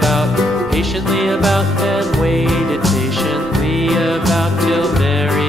about, patiently about, and waited patiently about till Mary.